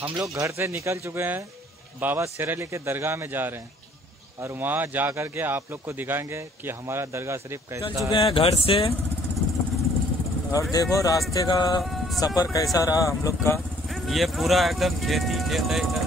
हम लोग घर से निकल चुके हैं बाबा शेरली के दरगाह में जा रहे हैं। और वहाँ जा कर के आप लोग को दिखाएँगे कि हमारा दरगाह शरीफ कैसा निकल चुके हैं घर से। और देखो रास्ते का सफ़र कैसा रहा हम लोग का। ये पूरा एकदम खेती खेत है इधर।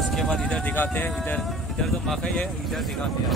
उसके बाद इधर दिखाते हैं इधर इधर तो मकई है इधर दिखाते हैं।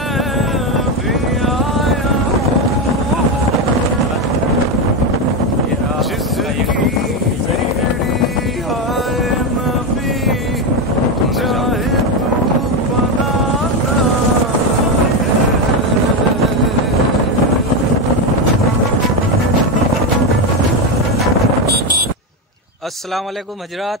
अस्सलाम वालेकुम हजरात।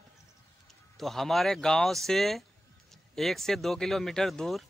तो हमारे गाँव से एक से दो किलोमीटर दूर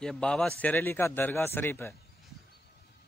ये बाबा शेरली का दरगाह शरीफ है।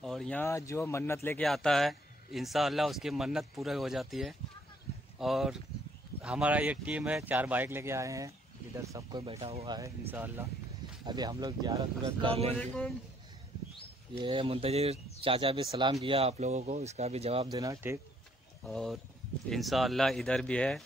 और यहाँ जो मन्नत लेके आता है इंशाअल्लाह उसकी मन्नत पूरी हो जाती है। और हमारा ये टीम है चार बाइक लेके आए हैं। इधर सब कोई बैठा हुआ है इंशाअल्लाह। अभी हम लोग ग्यारह तुरंत कर लेंगे। ये मुंतजिर चाचा भी सलाम किया आप लोगों को इसका भी जवाब देना ठीक? और इंशाअल्लाह इधर भी है।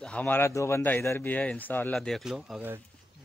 हमारा दो बंदा इधर भी है इंशाअल्लाह देख लो अगर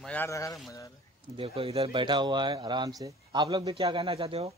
रहे मजार। देखो इधर बैठा हुआ है आराम से। आप लोग भी क्या कहना चाहते हो?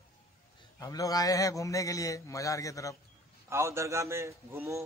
हम लोग आए हैं घूमने के लिए मजार की तरफ़। आओ दरगाह में घूमो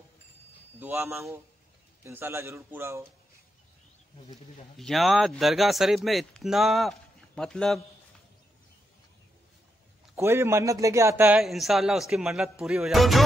दुआ मांगो। इंशाल्लाह ज़रूर पूरा हो। यहाँ दरगाह शरीफ में इतना मतलब कोई भी मन्नत लेके आता है इनशाला उसकी मन्नत पूरी हो जाती है।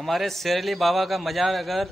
हमारे शेरली बाबा का मज़ार अगर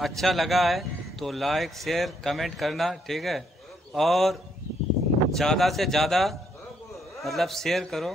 अच्छा लगा है तो लाइक शेयर कमेंट करना, ठीक है? और ज़्यादा से ज़्यादा मतलब शेयर करो।